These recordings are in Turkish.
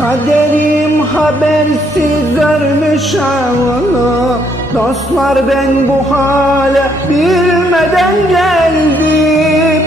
Kaderim habersiz örmüş avını Dostlar ben bu hale bilmeden geldim.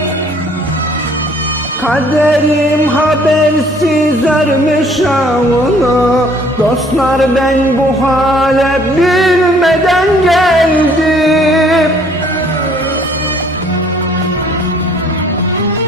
Kaderim habersiz örmüş avını Dostlar ben bu hale bilmeden geldim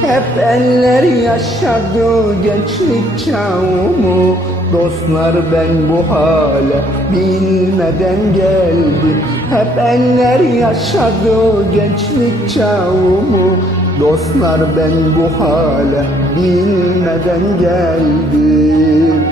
Hep eller yaşadı gençlik çağımı. Dostlar ben bu hale bilmeden geldim Hep eller yaşadı gençlik çağımı. Dostlar ben bu hale bilmeden geldim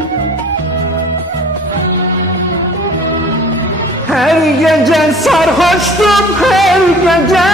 Her gece sarhoştum her gece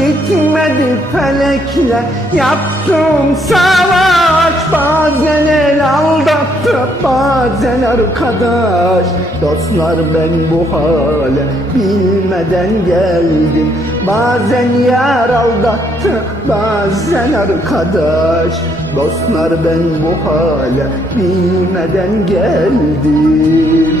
felekle Yaptım savaş? Bazen el aldattı bazen arkadaş. Dostlar ben bu hale bilmeden geldim. Bazen yar aldattı bazen arkadaş. Dostlar ben bu hale bilmeden geldim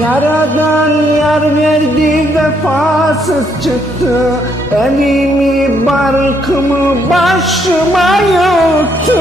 Yaradan yar verdi vefasız çıktı. Evimi barkımı başıma yıktı.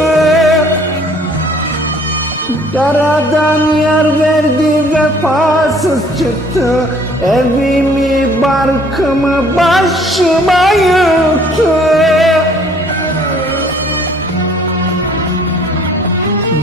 Yaradan yar verdi vefasız çıktı. Evimi barkımı başıma yıktı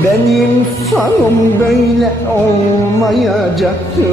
Benim sonum böyle olmayacaktı.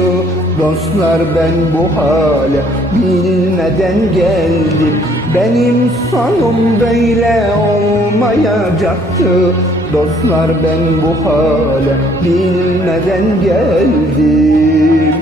Dostlar ben bu hale bilmeden geldim. Benim sonum böyle olmayacaktı. Dostlar ben bu hale bilmeden geldim.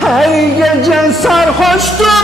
Her gece sarhoştum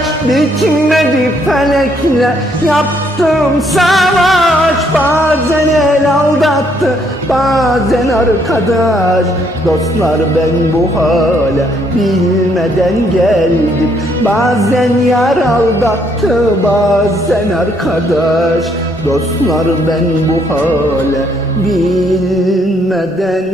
yaş bitmedi felekle Yaptım savaş bazen el aldattı bazen arkadaş. Dostlar ben bu hale bilmeden geldim. Bazen yar aldattı bazen arkadaş. Dostlar ben bu hale bilmeden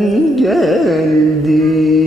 geldim